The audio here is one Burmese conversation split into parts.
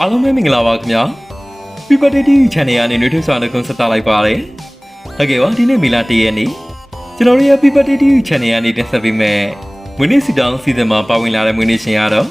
အားလုံးပဲမင်္ဂလာပါခင်ဗျာ People TV Channel ကနေနှွေးထွေးစွာနှုတ်ခွန်းဆက်သလိုက်ပါတယ်ဟုတ်ကဲ့ပါဒီနေ့မေလ1ရက်နေ့ကျွန်တော်တို့ရဲ့ People TV Channel ကနေတင်ဆက်ပေးမယ်မွေးနေ့စီတောင်းစီစဉ်မှာပါဝင်လာတဲ့မွေးနေ့ရှင်ရတော့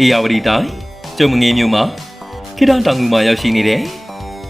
အေယာဝတီတိုင်းကျုံမငေးမြို့မှာခိတတောင်ငူမှာရောက်ရှိနေတဲ့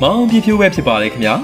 မောင်ပြဖြိုးပဲဖြစ်ပါတယ်ခင်ဗျာ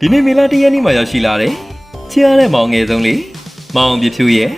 ဒီနေ့မေလ1ရက်နေ့မှာရောက်ရှိလာတဲ့ချစ်ရတဲ့မောင်ငယ်ဆုံးလေးမောင်ပြဖြိုးရဲ့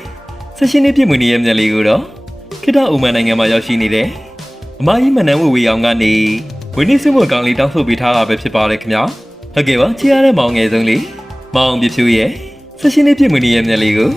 ဆက်ရှင်နေ့ပြည့်မွေးနေ့ရဲ့မျက်လေးကိုတော့ခိတအူမန်နိုင်ငံမှာရောက်ရှိနေတဲ့အမကြီးမနန်းဝေဝေအောင်ကနေဝင်းနေစုမကောင်းလေးတောင်းဆိုပေးထားတာပဲဖြစ်ပါတယ်ခင်ဗျာဟုတ်ကဲ့ပါချစ်ရတဲ့မောင်ငယ်ဆုံးလေးမောင်ပြဖြိုးရဲ့ဆက်ရှင်နေ့ပြည့်မွေးနေ့ရဲ့မျက်လေးကို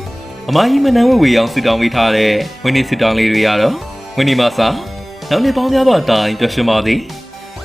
အမကြီးမနန်းဝေဝေအောင်ဆူတောင်းပေးထားတဲ့ဝင်းနေဆူတောင်းလေးတွေကတော့ဝင်းနေမဆာနောက်နေ့ပေါင်းများစွာအတိုင်းပျော်ရွှင်ပါသည်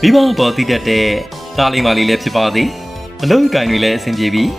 မိဘပေါ်တည်တတ်တဲ့တားလေးမလေးလည်းဖြစ်ပါသည်အလုံးအကင်တွေလည်းအဆင်ပြေပြီး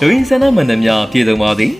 လူရင်းဆန္ဒမှန်သမျှပြည့်စုံပါသည်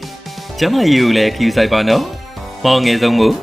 ကျမကြီးကိုလည်းခီးဆိုင်ပါနော်မောင်ငယ်ဆုံးမို့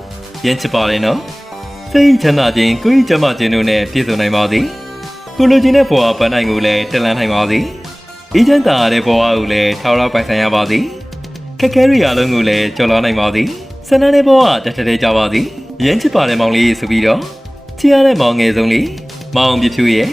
ရမ်းချပါလေနော်စိတ်ချမ်းသာခြင်းကိုယ်ကျမခြင်းတို့နဲ့ပြည့်စုံနိုင်ပါသည်ကိုလိုချင်တဲ့ဘဝပန်းနိုင်ကိုလည်းတက်လန်းနိုင်ပါသည်အေးချမ်းသာရတဲ့ဘဝကိုလည်းထောက်ရပိုင်ဆိုင်ရပါသည်ခက်ခဲရီအလုံးကိုလည်းကျော်လွှားနိုင်ပါသည်ဆန္ဒတဲ့ဘဝတက်တက်တဲ့ကြပါသည်ရမ်းချပါတဲ့မောင်လေးဆိုပြီးတော့ချီရတဲ့မောင်ငယ်ဆုံးလေးမောင်ပြဖြူရဲ့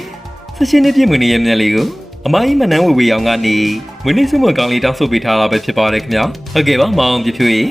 ဆက်ရှင်နှစ်ပြည့်မွေးနေ့ရဲ့မျက်လေးကို အမကြီးမနန်းဝေဝေအောင်ကနေမွေးနေ့စုမကောင်းလေးတောင်းဆိုပေးထားတာပဲဖြစ်ပါတယ်ခင်ဗျာဟုတ်ကဲ့ပါမောင်ပြဖြူရေ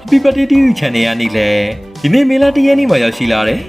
Happy Birthday to you channel ကနေလည်းဒီနေ့မေလ၁ရက်နေ့မှာရောက်ရှိလာတယ်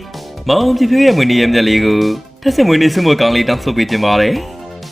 မောင်ပြဖြူရဲ့မွေးနေ့ရဲ့မျက်လေးကိုထက်စင်မွေးနေ့စုမကောင်းလေးတောင်းဆိုပေးခြင်းပါတယ်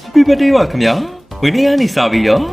Happy Birthday ပါခင်ဗျာမွေးနေ့ကနေစပြီးတော့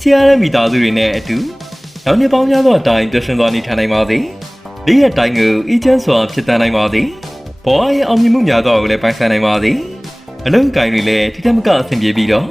ချီရတဲ့မိသားစုတွေနဲ့အတူနောက်နှစ်ပေါင်းများစွာအတိုင်းပျော်ရွှင်စွာနေထိုင်နိုင်ပါစေနေ့ရက်တိုင်းကိုအီချမ်းစွာဖြစ်တန်နိုင်ပါစေဘဝရဲ့အောင်မြင်မှုများစွာကိုလည်းပိုင်ဆိုင်နိုင်ပါစေ အလုံးကိုင်းတွေလည်းထိထက်မကအဆင်ပြေပြီးတော့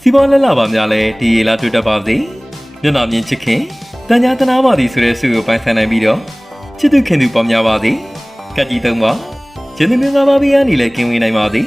စီးပွားလက်လာပါများလည်းဒီရေလာတွေ့တတ်ပါစေမျက်နှာမြင်ချစ်ခင်တန်ညာတနာပါသည်ဆိုတဲ့ဆုကိုပိုင်ဆိုင်နိုင်ပြီးတော့ချစ်သူခင်သူပေါများပါစေကတ်ကြီးသုံးပါကျင်းနေမင်္ဂလာပါဘေးကနေလည်းကင်းဝေးနိုင်ပါစေ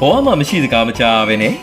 ဘဝမှာမရှိစကားမကြားပဲနဲ့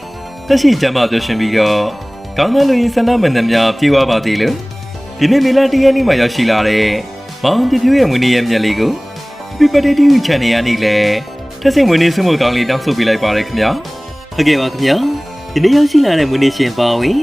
တက်ရှိကြမ်းမှပြောရှင်ပြီးတော့ကောင်းတဲ့လူရင်းဆန္ဒမန်သမျှပြေဝပါသေးလို့ဒီနေ့မေလ၁ရက်နေ့မှာရောက်ရှိလာတဲ့မောင်ပြပြရဲ့မွေးနေ့ရဲ့မျက်လေးကို Happy Birthday to you channel ကနေလည်း ထက်စင်မွေးနေ့ဆုမကောင်းလေးတောင်းဆိုပေးလိုက်ပါရခင်ဗျာဟုတ်ကဲ့ပါခင်ဗျာဒီနေ့ရောက်ရှိလာတဲ့မွေးနေ့ရှင်ပါဝင်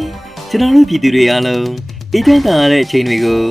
ကျွန်တော်တို့ပြည်သူတွေအားလုံးအေးချမ်းသာရတဲ့အချိန်တွေကို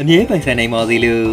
အမြဲပိုင်ဆိုင်နိုင်ပါစေလို့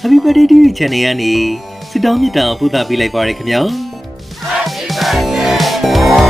Happy Birthday to you channel ကနေဆုတောင်းမြတ်တာပို့သပေးလိုက်ပါရခင်ဗျာ Happy birthday